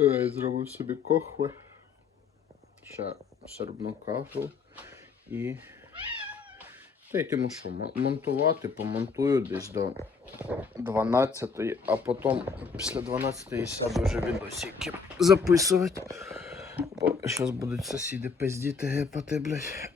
Е, Зробив собі кохви. Ще сербну каву. І. Та йтиму що, м- монтувати, помонтую десь до 12-ї, а потім після 12-ї сяду вже відосики записувати. Бо зараз будуть сусіди пиздіти гепати, блядь.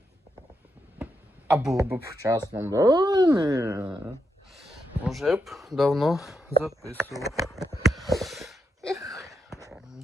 А було б вчасно, да? Ні. Уже б давно записував.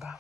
Да.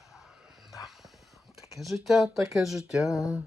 Таке життя, таке життя.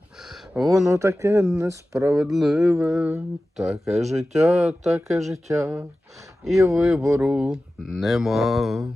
Воно таке несправедливе. Таке життя, таке життя. І вибору нема.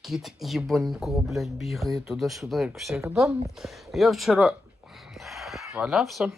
Кіт їбанько, блядь, бігає туди-сюди, як завжди. Я вчора валявся.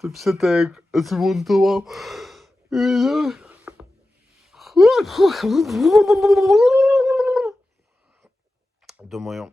Тут все так змонтував. І Думаю,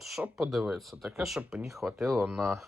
що подивитися? Таке, щоб мені хватило на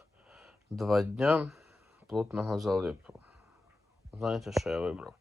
два дня плотного залипу. Знаєте, що я вибрав?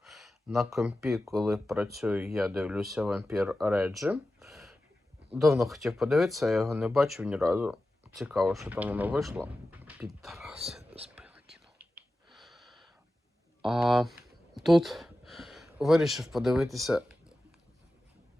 На компі, коли працюю, я дивлюся вампір Реджі. Давно хотів подивитися, я його не бачив ні разу. Цікаво, що там воно вийшло. Піддараси збили кіно. А тут вирішив подивитися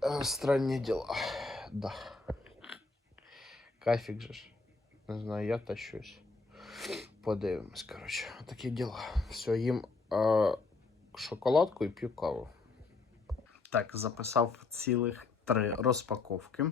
е, странні діла. Да. Кайфік же ж. Не знаю, я та щось. Подивимось, коротше. Такі діла. Все, їм е, шоколадку і п'ю каву. Так, записав цілих три розпаковки.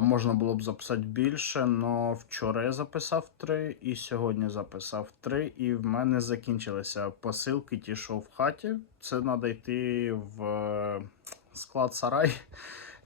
Можна було б записати більше, але вчора я записав три, і сьогодні записав три, і в мене закінчилися посилки, ті, що в хаті. Це треба йти в е, склад сарай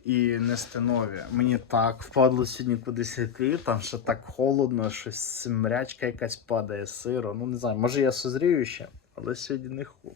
і нести нові. Мені так впадло сьогодні кудись йти, там ще так холодно, щось мрячка якась падає, сиро. Ну не знаю, може я созрію ще, але сьогодні не ху.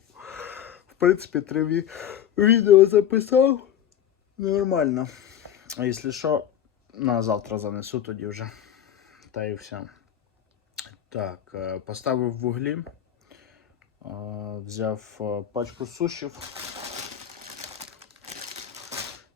В принципі, три ві- відео записав. Нормально. А якщо що, на завтра занесу тоді вже. Та і все. Так, е, поставив в углі. е, Взяв е, пачку сушів.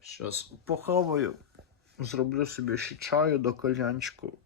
Щас похаваю. Зроблю собі ще чаю до кальянчику.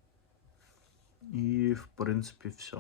І, в принципі, все.